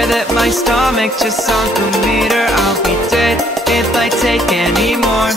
swear that my stomach just sunk a meter. I'll be dead if I take any more.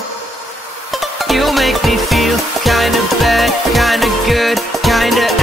You make me feel kinda bad, kinda good, kinda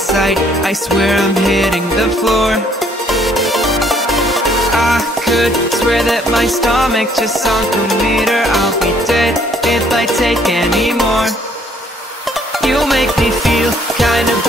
sight. I swear I'm hitting the floor. I could swear that my stomach just sunk a meter. I'll be dead if I take any more. You make me feel kinda bad,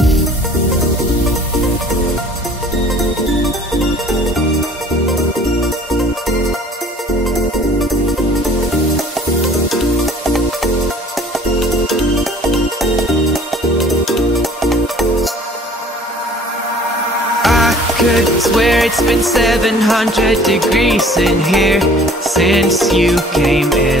swear it's been 700 degrees in here since you came in.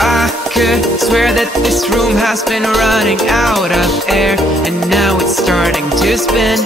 I could swear that this room has been running out of air And now it's starting to spin.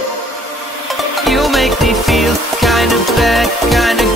You make me feel kinda bad, kinda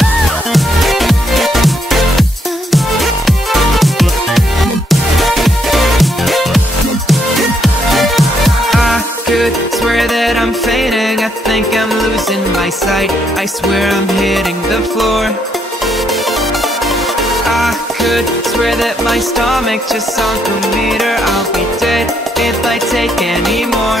my stomach just sunk a meter I'll be dead if I take any more.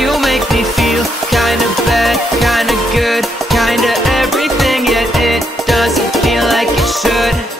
You make me feel kinda bad, kinda good, kinda everything Yet it doesn't feel like it should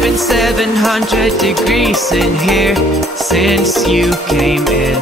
been 700 degrees in here since you came in.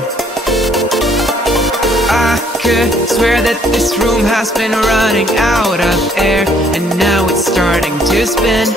I could swear that this room has been running out of air And now it's starting to spin.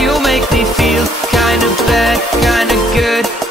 You make me feel kinda bad, kinda good,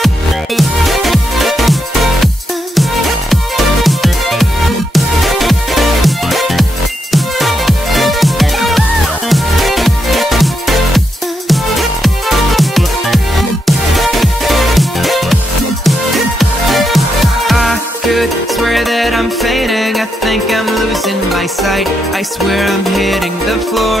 losing my sight. I swear I'm hitting the floor.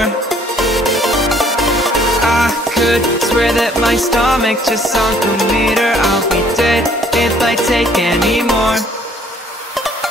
I could swear that my stomach just sunk a meter. I'll be dead if I take any more.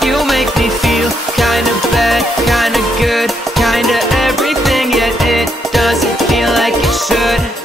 You make me feel kinda bad, kinda good, kinda everything Yet it doesn't feel like it should